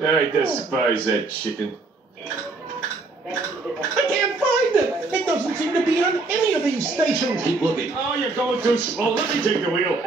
I despise that chicken any of these stations. Keep looking. Oh, you're going too slow. Let me take the wheel.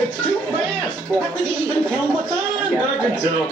It's too fast. How can you even tell what's on? I can tell.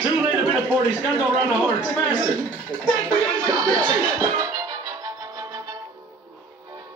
Too late, a bit of 40. Gotta go around the horn. It's faster.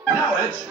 Now it's.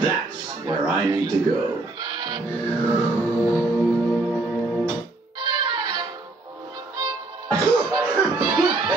That's where I need to go.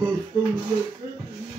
Porque